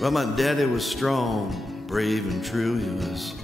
Well, my daddy was strong, brave, and true. He was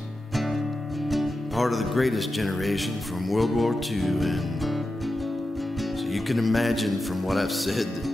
part of the greatest generation from World War II, and so you can imagine from what I've said that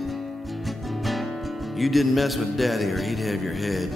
you didn't mess with daddy or he'd have your head.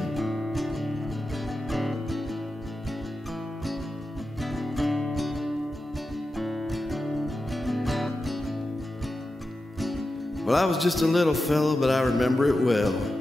Well, I was just a little fellow, but I remember it well.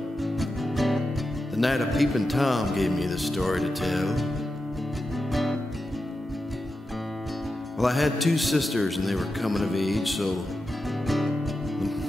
Night a peeping Tom gave me the story to tell. Well, I had two sisters and they were coming of age, so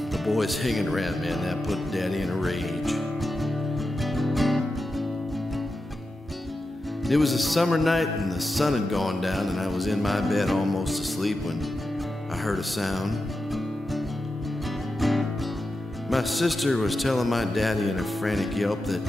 the boys hanging around, man, that put Daddy in a rage. It was a summer night and the sun had gone down, and I was in my bed almost asleep when I heard a sound. My sister was telling my daddy in a frantic yelp that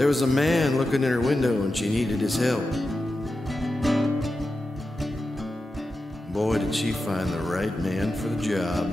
there was a man looking in her window and she needed his help. Boy, did she find the right man for the job.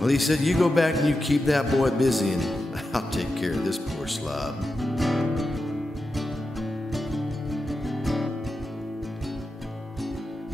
Well, he said, You go back and you keep that boy busy, and I'll take care of this poor slob.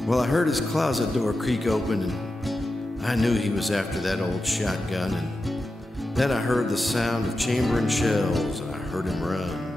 Well, I heard his closet door creak open, and I knew he was after that old shotgun. And then I heard the sound of chambering shells, and I heard him run.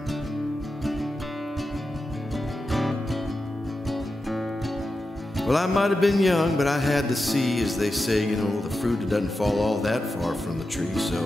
Well, I might have been young, but I had to see, as they say, you know, the fruit doesn't fall all that far from the tree. So,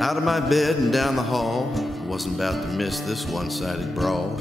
out of my bed and down the hall, I wasn't about to miss this one sided brawl.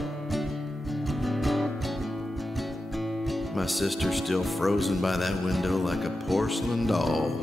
My sister still frozen by that window like a porcelain doll.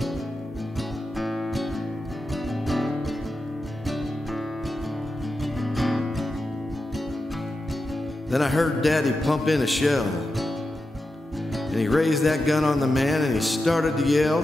Then I heard Daddy pump in a shell. And he raised that gun on the man and he started to yell.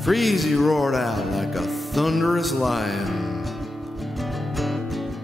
Freeze, he roared out like a thunderous lion.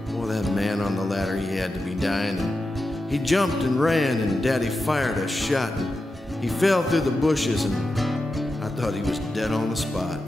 Boy, that man on the ladder, he had to be dying. He jumped and ran, and Daddy fired a shot. And he fell through the bushes, and I thought he was dead on the spot.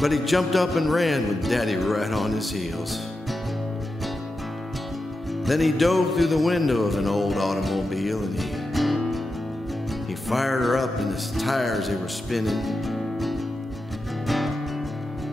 But he jumped up and ran with Daddy right on his heels. Then he dove through the window of an old automobile and he he fired her up and his tires they were spinning.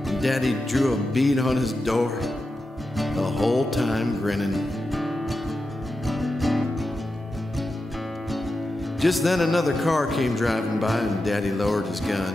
And Daddy drew a bead on his door, the whole time grinning. Just then another car came driving by and Daddy lowered his gun.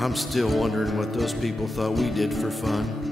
I'm still wondering what those people thought we did for fun.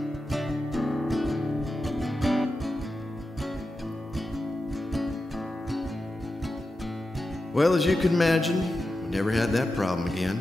Well, as you can imagine, we never had that problem again.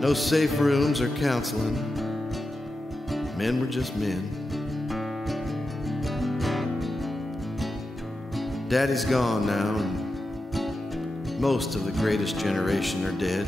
No safe rooms or counseling. Men were just men. Daddy's gone now, and most of the greatest generation are dead.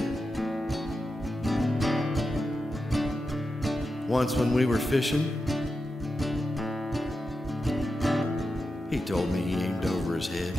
Once when we were fishing, told me he aimed over his head.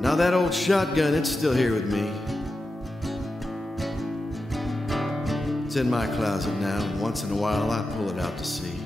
Now that old shotgun, it's still here with me. It's in my closet now, and once in a while I pull it out to see.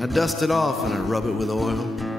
I dust it off and I rub it with oil.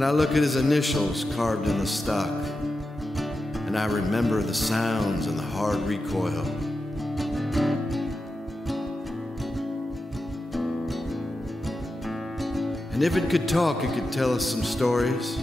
And I look at his initials carved in the stock. And I remember the sounds and the hard recoil. And if it could talk, it could tell us some stories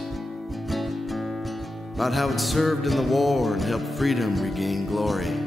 about how it served in the war and helped freedom regain glory.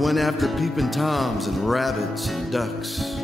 Went after peeping toms and rabbits and ducks.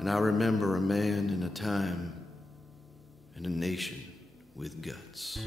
And I remember a man in a time and a nation with guts.